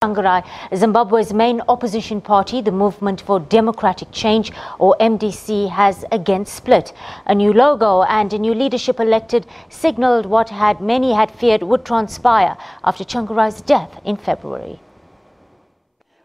Tsvangirai, Zimbabwe's main opposition party, the Movement for Democratic Change, or MDC, has again split. A new logo and a new leadership elected signaled what had many had feared would transpire after Tsvangirai's death in February.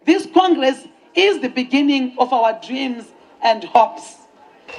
This Congress is the beginning of our dreams and hopes.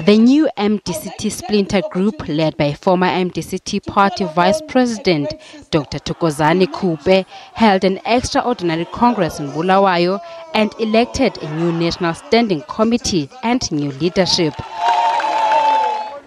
The new MDCT splinter group, led by former MDCT party vice president Dr. Thokozani Khupe, held an extraordinary congress in Bulawayo and elected a new national standing committee and new leadership.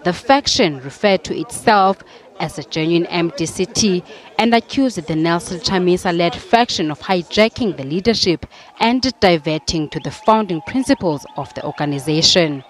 The faction referred to itself as a genuine MDCT and accused the Nelson Chamisa led faction of hijacking the leadership and diverting to the founding principles of the organization.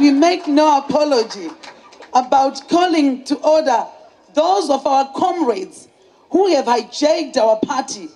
We make no apology about calling to order those of our comrades who have hijacked our party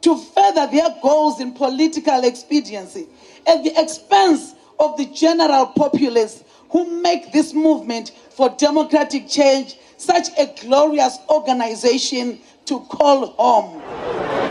to further their goals in political expediency at the expense of the general populace who make this movement for democratic change such a glorious organization to call home.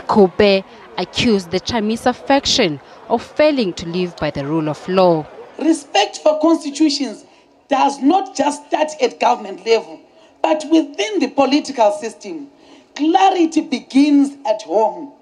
Khupe accused the Chamisa faction of failing to live by the rule of law. Respect for constitutions does not just start at government level, but within the political system. Clarity begins at home.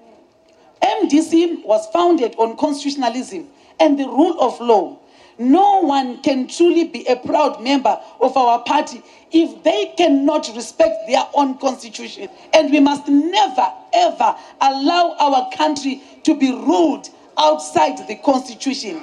MDC was founded on constitutionalism and the rule of law. No one can truly be a proud member of our party if they cannot respect their own constitution. And we must never, ever allow our country to be ruled outside the constitution.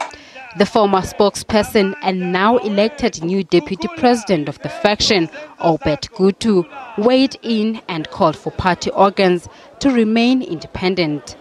The former spokesperson and now elected new deputy president of the faction, Obert Gutu, weighed in and called for party organs to remain independent.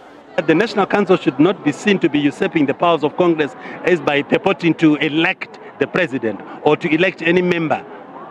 The National Council should not be seen to be usurping the powers of Congress as by purporting to elect the president or to elect any member,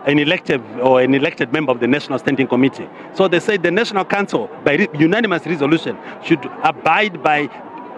an elected or an elected member of the National Standing Committee. So they say the National Council, by unanimous resolution, should abide by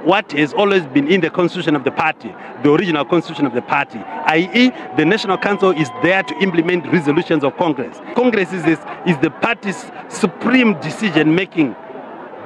what has always been in the constitution of the party, the original constitution of the party, i.e., the National Council is there to implement resolutions of Congress. Congress is, this, is the party's supreme decision making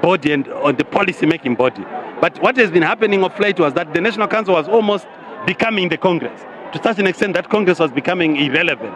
body and on the policy making body. But what has been happening of late was that the National Council was almost becoming the Congress to such an extent that Congress was becoming irrelevant.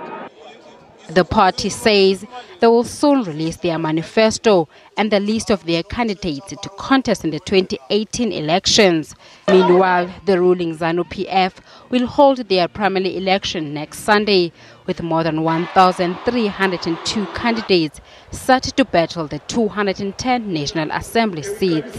The party says they will soon release their manifesto and the list of their candidates to contest in the 2018 elections. Meanwhile, the ruling ZANU PF will hold their primary election next Sunday with more than 1,302 candidates set to battle the 210 National Assembly seats.